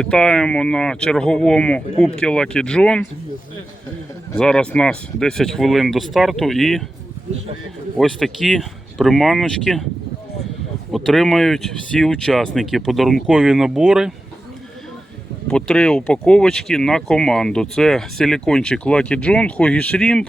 Вітаємо на черговому Кубці Lucky John. Зараз нас 10 хвилин до старту і ось такі приманочки отримають всі учасники. Подарункові набори по три упаковочки на команду. Це силікончик Lucky John, Shrimp,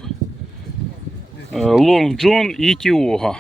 е, Long John і Тіога.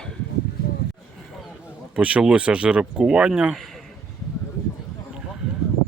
Почалося жеребкування.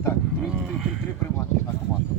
Так, три, три, три, три приманки на команду.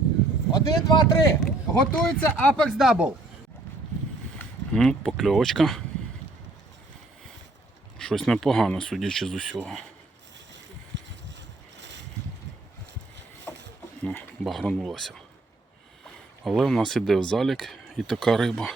Один, два, три. Готується Apex Double. М, Покльовочка. Щось непогано, судячи з усього. Ну, багранулася. Але в нас іде в залік і така риба.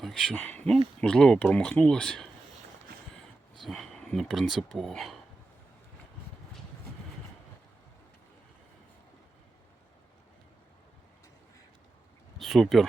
Так що, ну, можливо, промахнулась. Це не принципово. Супер.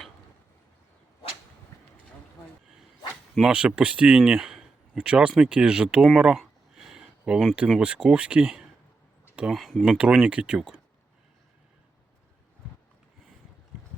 Наші постійні учасники з Житомира Валентин Васьковський та Дмитро Нікітюк.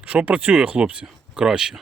Що працює, хлопці? Краще.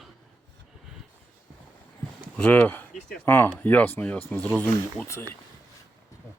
Вже. А, ясно, ясно, зрозумів. Оцей.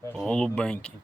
Голубенький.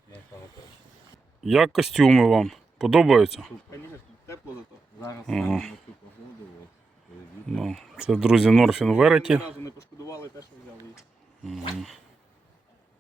Як костюми вам? Подобаються? Тепло зато. Зараз Ага. на цю погоду. от, Ну, це друзі Норфін Вереті. Разу не пошкодували те, що взяли їх.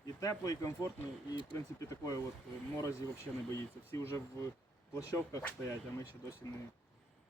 І тепло, і комфортно, і в принципі такої от морозі взагалі не боїться. Всі вже в плащовках стоять, а ми ще досі не,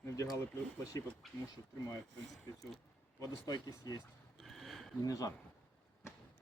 не вдягали плащі, тому що тримає, в принципі, цю водостойкість є. І не жарко.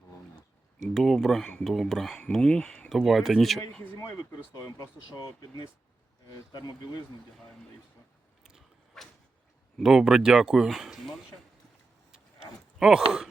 Головне. Добре, добре. Ну, давайте, нічого. Ми їх і зимою використовуємо, просто що під низ е, термобілизну вдягаємо і все. Добре, дякую. Ох,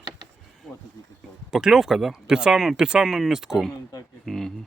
покльовка, да? Під самим, під самим містком. Угу.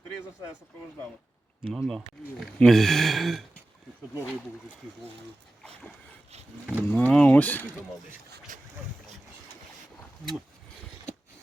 Скоріше за все, супроводжало. Ну да. Ну, ось.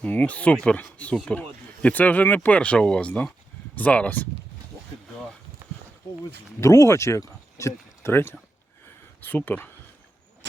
Ну, супер, супер. І це вже не перша у вас, да? Зараз. Друга чи яка? Чи третя? Супер.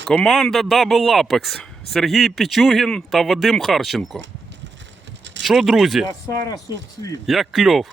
Команда Double Apex. Сергій Пічугін та Вадим Харченко. Що, друзі? Басара совцвіт. Як кльов?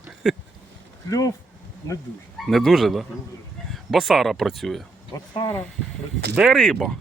Кльов не дуже. Не дуже, так? Да? Басара працює. Басара, Де риба?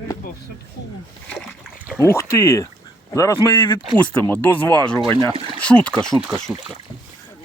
риба, все такого. Ух ти! Зараз ми її відпустимо до зважування. Шутка, шутка, шутка.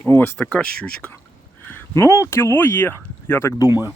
Ось така щучка. Ну, кіло є, я так думаю.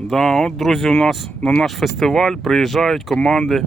Да, от, друзі, у нас на наш фестиваль приїжджають команди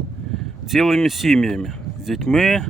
цілими сім'ями з дітьми.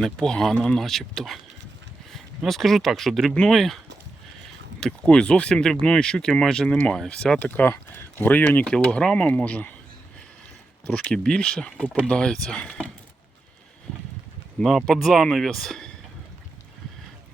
Непогана начебто. Ну, Я скажу так, що дрібної, такої зовсім дрібної щуки майже немає. Вся така в районі кілограма, може трошки більше попадається. На подзанавіс.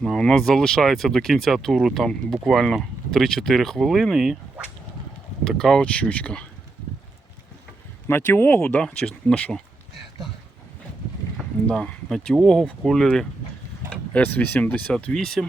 У нас залишається до кінця туру там буквально 3-4 хвилини і така от щучка. На тіогу, да? Чи на що? Да, на Тіогу в кольорі С88.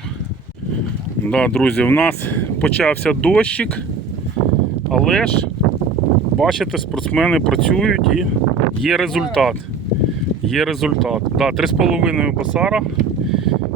Да, друзі, у нас почався дощик, але ж, бачите, спортсмени працюють і є результат. Є результат. Да, 3,5 басара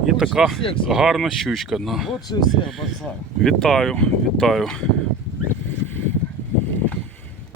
і така гарна щучка. Да. Лучше всіх базар. Вітаю, вітаю.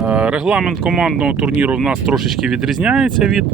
Е, Регламент командного турніру в нас трошечки відрізняється від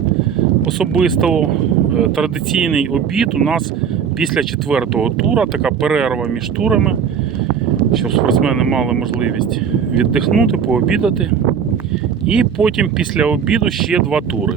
особистого. Е, Традиційний обід у нас після четвертого тура, така перерва між турами. щоб спортсмени мали можливість віддихнути, пообідати. І потім після обіду ще два тури.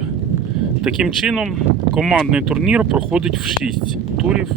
Таким чином, командний турнір проходить в 6 турів,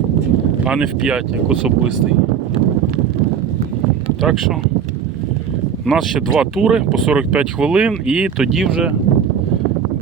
а не в 5, як особистий. Так що у нас ще два тури по 45 хвилин, і тоді вже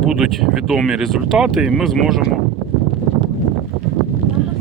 будуть відомі результати, і ми зможемо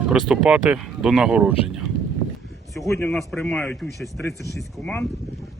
приступати до нагородження. Сьогодні в нас приймають участь 36 команд,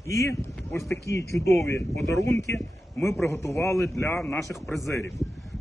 і ось такі чудові подарунки ми приготували для наших призерів.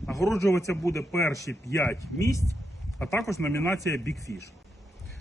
Нагороджуватися буде перші 5 місць, а також номінація Big Fish.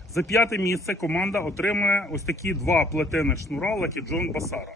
За п'яте місце команда отримує ось такі два плетених шнура Lucky John Басара.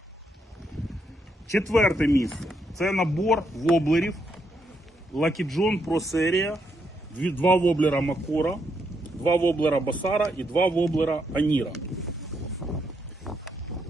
Четверте місце це набор воблерів Lucky John Pro серія. Два воблера Макора, два воблера Басара і два воблера Аніра.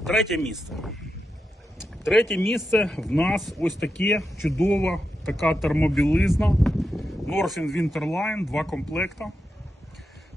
Третє місце. Третє місце в нас ось таке чудова така термобілизна. Norfin Winterline, два комплекта.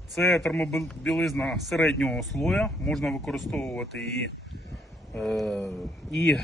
Це термобілизна середнього слоя. Можна використовувати її і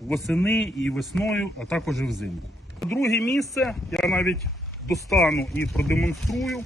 восени, і весною, а також і взимку. Друге місце я навіть достану і продемонструю.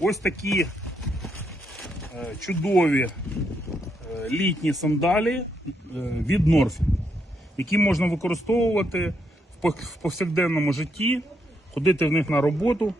Ось такі е, чудові е, літні сандалі е, від Norfin, які можна використовувати в повсякденному житті, ходити в них на роботу,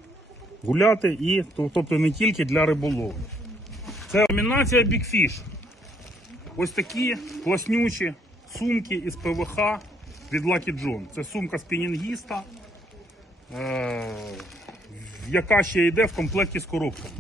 гуляти і тобто не тільки для риболовлі. Це номінація Big Fish. Ось такі класнючі сумки із ПВХ від Lucky John. Це сумка спінінгіста, е, яка ще йде в комплекті з коробками.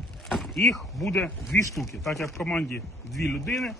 Їх буде дві штуки, так як в команді дві людини,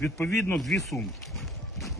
відповідно дві сумки.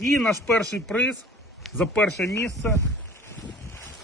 І наш перший приз за перше місце.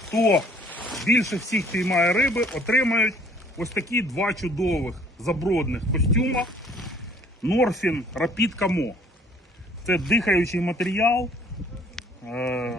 Хто більше всіх піймає риби, отримають ось такі два чудових забродних костюма Norfin Rapid Camo. Це дихаючий матеріал. Е,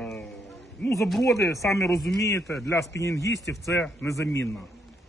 ну, заброди, самі розумієте, для спінінгістів це незамінна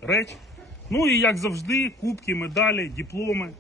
реч. Ну і як завжди, кубки, медалі, дипломи.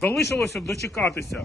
Залишилося дочекатися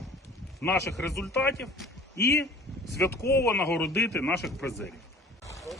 наших результатів і святково нагородити наших призерів.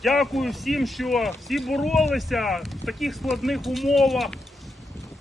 Дякую всім, що всі боролися в таких складних умовах.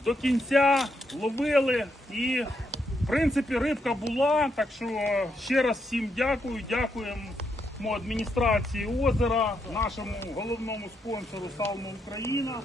До кінця ловили і, в принципі, рибка була, так що ще раз всім дякую. Дякуємо адміністрації озера, нашому головному спонсору Салма Україна,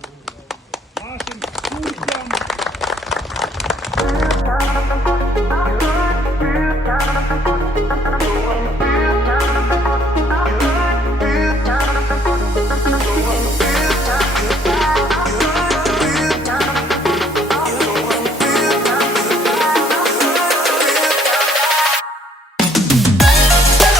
нашим суддям.